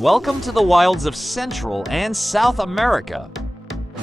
Welcome to the wilds of Central and South America.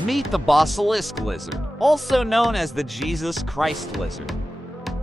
Meet the basilisk lizard, also known as the Jesus Christ lizard.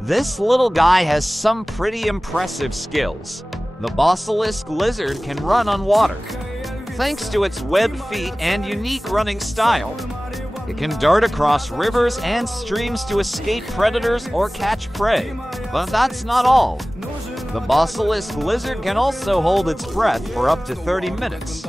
This little guy has some pretty impressive skills. The basilisk lizard can run on water. Thanks to its webbed feet and unique running style, it can dart across rivers and streams to escape predators or catch prey. But that's not all. The basilisk lizard can also hold its breath for up to 30 minutes,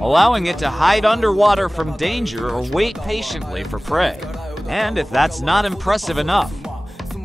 allowing it to hide underwater from danger or wait patiently for prey. And if that's not impressive enough,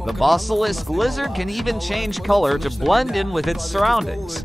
the basilisk lizard can even change color to blend in with its surroundings,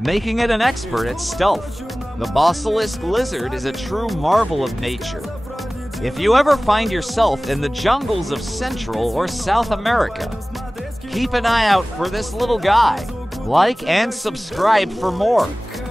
making it an expert at stealth. The basilisk lizard is a true marvel of nature, if you ever find yourself in the jungles of Central or South America, keep an eye out for this little guy. Like and subscribe for more.